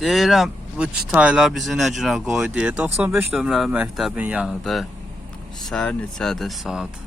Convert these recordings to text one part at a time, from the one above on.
Deyirəm bu kitaylar bizi nə qoydu deyə 95 nömrəli məktəbin yanıdır. Səhər neçədir saat?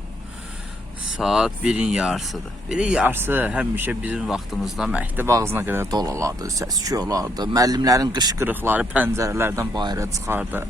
Saat 1-in yarısıdır. 1-in yarısı həmişə bizim vaxtımızda məktəb ağzına qədər dolalardı, səs-küy olardı. Müəllimlərin qışqırıqları pəncərələrdən bayıra çıxardı.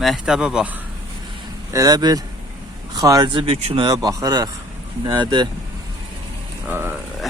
Məktəbə bax. Elə bir xarici bir kinoya baxırıq. Nədir?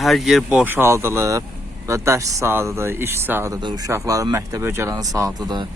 Hər yer boşaldılıb və dərs saatıdır, iş saatıdır, uşaqların məktəbə gələn saatıdır.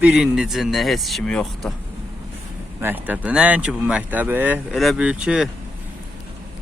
Birinin nicində heç kim yoxdur. Məktəbdə. Nəinki bu məktəbi, elə bil ki,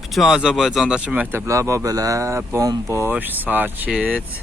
bütün Azərbaycandakı məktəblər bax belə bomboş, sakit.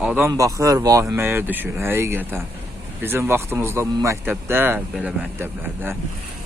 Adam baxır, vahiməyə düşür həqiqətən. Bizim vaxtımızda bu məktəbdə, belə məktəblərdə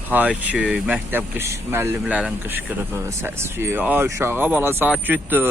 hay-küy, məktəb qış müəllimlərin qışqırığı, səs-küy, ay uşağa bala sakitdir.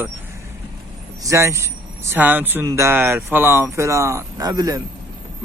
Zəng sənin üçündər falan filan, nə bilim.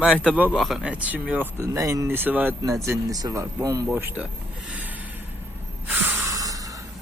Məktəbə baxın, heç kim yoxdur. Nə innisi var, nə cinnisi var. Bomboşdur.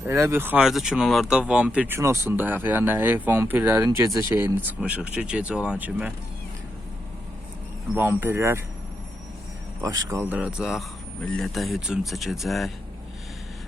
Elə bir xarici kinolarda vampir kinosundayıq. Yəni vampirlərin gecə şeyini çıxmışıq ki, gecə olan kimi vampirlər baş qaldıracaq, millətə hücum çəkəcək.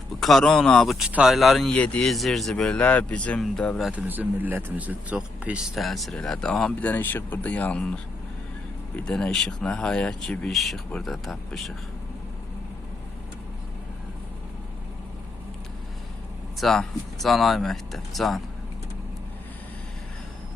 Bu korona, bu kitayların yediyi zirzibillər bizim dövlətimizin, millətimizin çox pis təsir elədi. Aha bir dənə işıq burada yanılır. Bir dənə işıq nəhayət ki bir işıq burada tapmışıq. Can, can ay məktəb, can.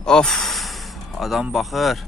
Of, adam baxır,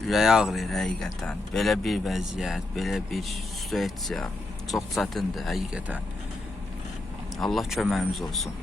ürəyi ağrıyır həqiqətən. Belə bir vəziyyət, belə bir situasiya çox çətindir həqiqətən. Allah köməyimiz olsun.